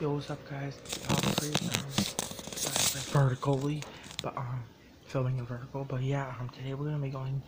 Yo, what's up, guys? Um, like vertically, but um, filming a vertical. But yeah, um, today we're gonna be going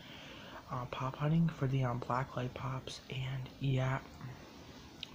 uh, pop hunting for the um black light pops, and yeah,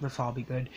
this all be good.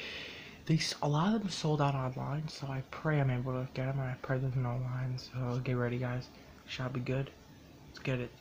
These a lot of them sold out online, so I pray I'm able to get them. And I pray there's no lines. So get ready, guys. Shall be good. Let's get it.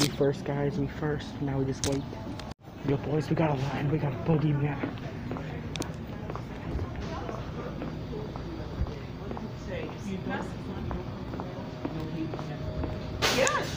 We first, guys. We first. Now we just wait. Yo, boys, we got a line. We got a boogie Yeah,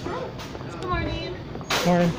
sure. Good morning. Morning.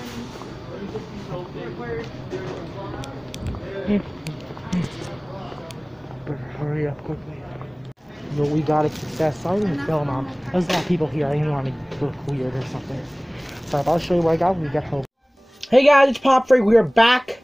Better hurry up quickly. But we got a success. I didn't film on. There's a lot of people here. I didn't want to look weird or something. So I'll show you what I got when we get home. Hey guys, it's Pop Freak. We are back.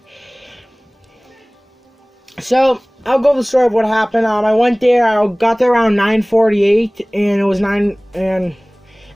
So I'll go the story of what happened. Um, I went there. I got there around 9:48, and it was nine, and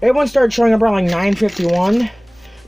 everyone started showing up around like 9:51.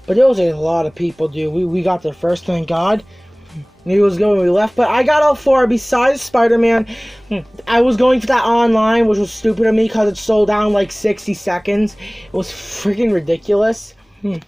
But there was a lot of people, dude. We we got there first, thank God. He was going, we left, but I got all four besides Spider-Man. I was going for that online, which was stupid of me because it sold down like 60 seconds. It was freaking ridiculous. Hmm.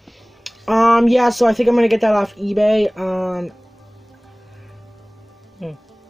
Um, yeah, so I think I'm gonna get that off eBay. Um.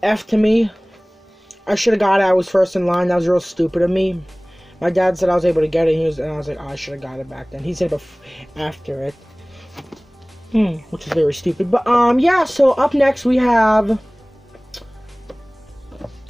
F to me. I should have got it. I was first in line. That was real stupid of me. My dad said I was able to get it. And he was, and I was like, oh, I should have got it back then. He said after it. Hmm, which is very stupid. But, um, yeah, so up next we have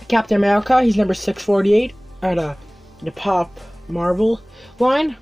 Captain America. He's number 648 at uh, the Pop Marvel line.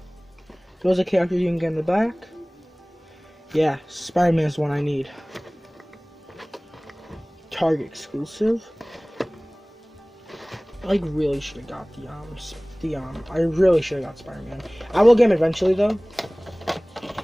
Those are characters you can get in the back. Yeah, Spider-Man is one I need. Target exclusive. I really should have got the um the um I really should have got Spider-Man. I will get him eventually though.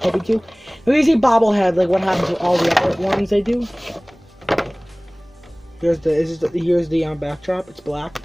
Hoping to. Let me see bobblehead like what happens to all the other ones they do. Here's the is the here's the um backdrop. It's black.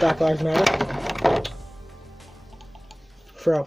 Black Lives Matter. Fro.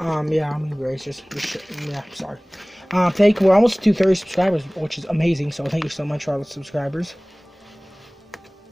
Um yeah, I'm racist. Yeah, sorry. Uh, thank we're almost to 30 subscribers, which is amazing. So thank you so much for all the subscribers.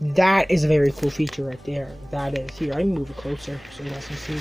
That is a very cool feature right there. That is. Here, I move it closer so you guys can see.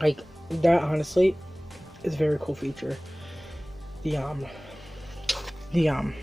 Like, that honestly is a very cool feature. The, um, the, um,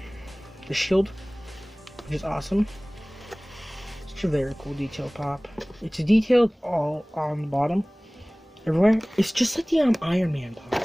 the shield, which is awesome. It's a very cool detail pop. It's detailed all on the bottom, everywhere. It's just like the, um, Iron Man pops.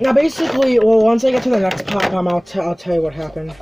Now, basically, well, once I get to the next pop, um, I'll, t- I'll tell you what happened.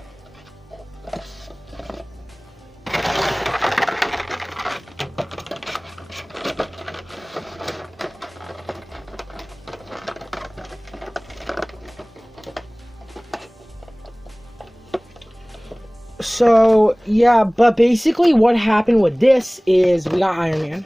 So yeah, but basically what happened with this is we got Iron Man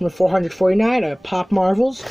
number 449 at Pop Marvels.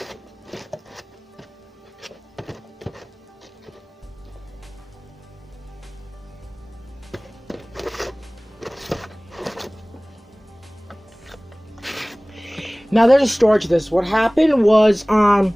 Now there's a story to this. What happened was um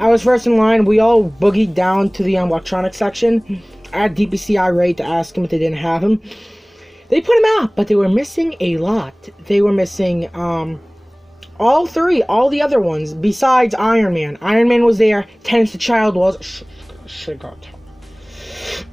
I was first in line. We all boogied down to the um, electronics section. Had DPCI rate to ask them if they didn't have him. They put him out, but they were missing a lot. They were missing um, all three, all the other ones, besides Iron Man. Iron Man was there. Tennis the Child was. Sh- should have got.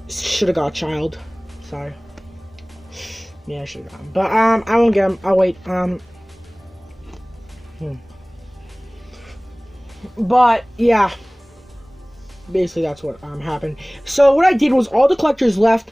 Should have got Child. Sorry. Yeah, I should have got him. But um, I won't get him. I'll wait. Um. Hmm. But yeah, basically that's what um happened. So what I did was all the collectors left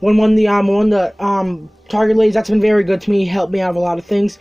when one the um one the um Target ladies that's been very good to me, helped me out of a lot of things.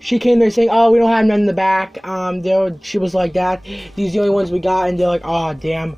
She came there saying, "Oh, we don't have none in the back." Um, they she was like that. These are the only ones we got, and they're like, "Oh, damn."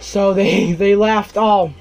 So they they left all.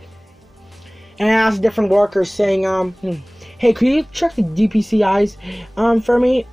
And I asked different workers saying, um, "Hey, could you check the DPCI's um for me?"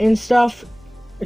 and stuff?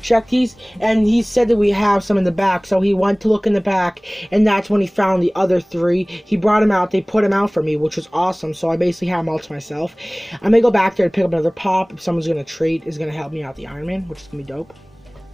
Check these. And he said that we have some in the back so he went to look in the back and that's when he found the other three. He brought them out. They put them out for me which was awesome. So i basically have them all to myself. I may go back there to pick up another pop if someone's gonna trade is gonna help me out the iron man which is gonna be dope.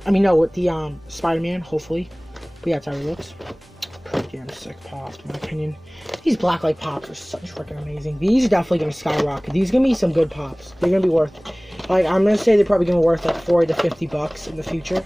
I mean no with the um spider-man hopefully. But yeah that's how it looks damn sick pops, in my opinion. These blacklight pops are such freaking amazing. These are definitely gonna skyrocket. These are gonna be some good pops. They're gonna be worth, like, I'm gonna say they're probably gonna be worth like 40 to 50 bucks in the future.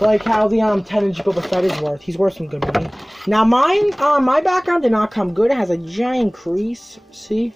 Like how the um 10 inch Boba Fett is worth. He's worth some good money. Now mine, uh, my background did not come good. It has a giant crease. See?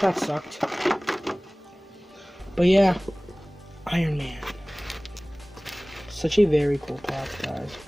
That sucked. But yeah, Iron Man. Such a very cool pop, guys.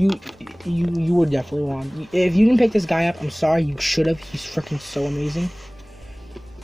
You, you, you would definitely want. If you didn't pick this guy up, I'm sorry. You should have. He's freaking so amazing.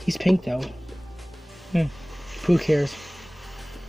He's pink though. Hmm. Who cares?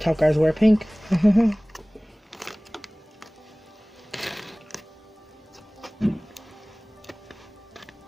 Top guys wear pink.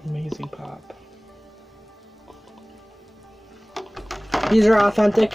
Amazing pop. These are authentic.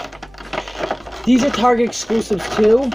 These are Target exclusives too.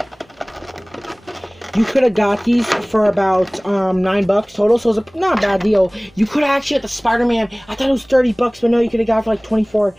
You could have got these for about um, nine bucks total, so it's a not a bad deal. You could have actually at the Spider-Man. I thought it was thirty bucks, but no, you could have got for like twenty-four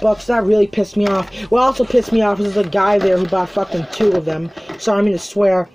bucks. That really pissed me off. What also pissed me off is there's a guy there who bought fucking two of them. So I'm gonna swear.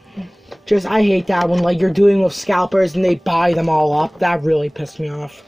Just I hate that when like you're doing with scalpers and they buy them all up. That really pissed me off.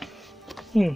Hmm.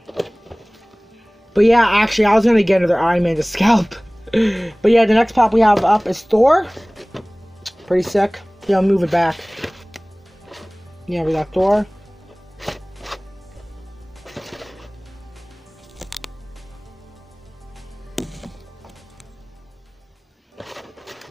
But yeah, actually, I was gonna get another Iron Man to scalp. but yeah, the next pop we have up is Thor. Pretty sick. Yeah, I'll move it back. Yeah, we got Thor.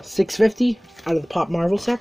Six fifty out of the Pop Marvel set.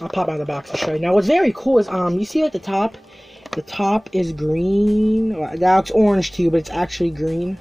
I'll pop out of the box to show you. Now, what's very cool is um, you see at the top, the top is green. Well, that looks orange to you, but it's actually green.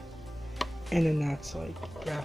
And then that's like, yeah.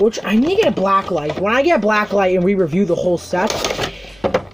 Which I need to get a black light. When I get black light and we review the whole set,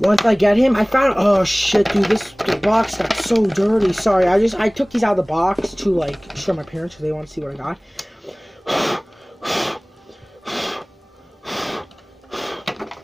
once I get him, I found oh shit, dude, this box got so dirty. Sorry, I just I took these out of the box to like show my parents because they want to see what I got.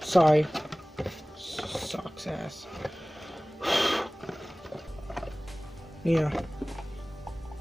Sorry. Sucks ass. Yeah.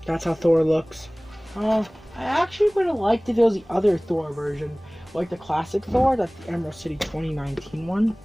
That's how Thor looks. Oh, I actually would have liked if it was the other Thor version. Like the classic Thor, that's the Emerald City 2019 one.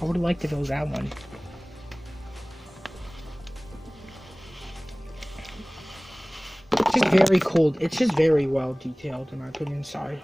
I would have liked if it was that one. It's just very cool. It's just very well detailed, in my opinion. Sorry.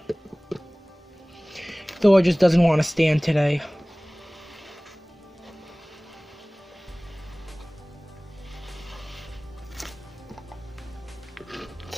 Thor just doesn't want to stand today.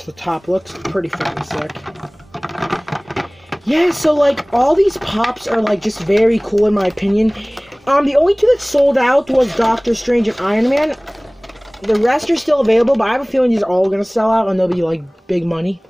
The top looks pretty fucking sick. Yeah, so like all these pops are like just very cool in my opinion. Um, the only two that sold out was Doctor Strange and Iron Man. The rest are still available, but I have a feeling these are all gonna sell out and they'll be like big money.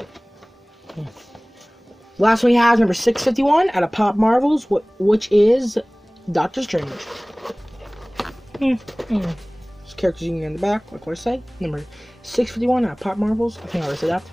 Last one we have number 651 out of Pop Marvels, which is Doctor Strange. Mm, mm characters you can get in the back, like what I say. Number 651 at uh, Pop Marvels. I think I already said that.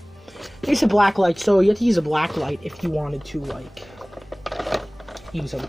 It's a black light, so you have to use a black light if you wanted to, like, use them.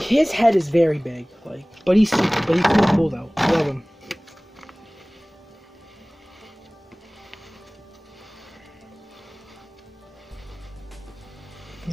His head is very big, like, but he's but he's cool though. I love him.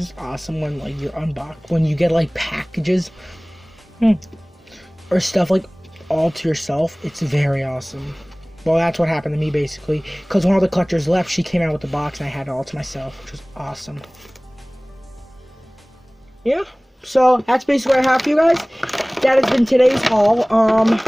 Just awesome when like you're unboxed when you get like packages hmm, or stuff like all to yourself. It's very awesome. Well, that's what happened to me basically. Because when all the collectors left, she came out with the box and I had it all to myself, which was awesome. Yeah. So that's basically what I have for you guys. That has been today's haul. Um,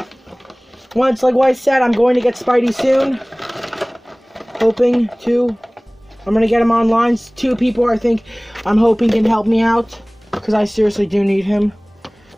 once, like what I said, I'm going to get Spidey soon. Hoping to I'm gonna get him online. Two people I think I'm hoping can help me out because I seriously do need him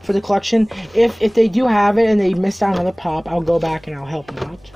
for the collection. If if they do have it and they missed out on another pop, I'll go back and I'll help them out.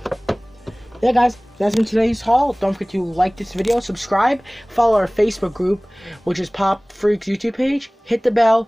Yeah, guys, that's been today's haul. Don't forget to like this video, subscribe, follow our Facebook group, which is Pop Freaks YouTube page. Hit the bell,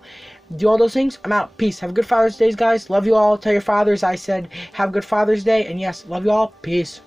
do all those things. I'm out. Peace. Have a good Father's Day, guys. Love you all. Tell your fathers I said have a good Father's Day. And yes, love you all. Peace.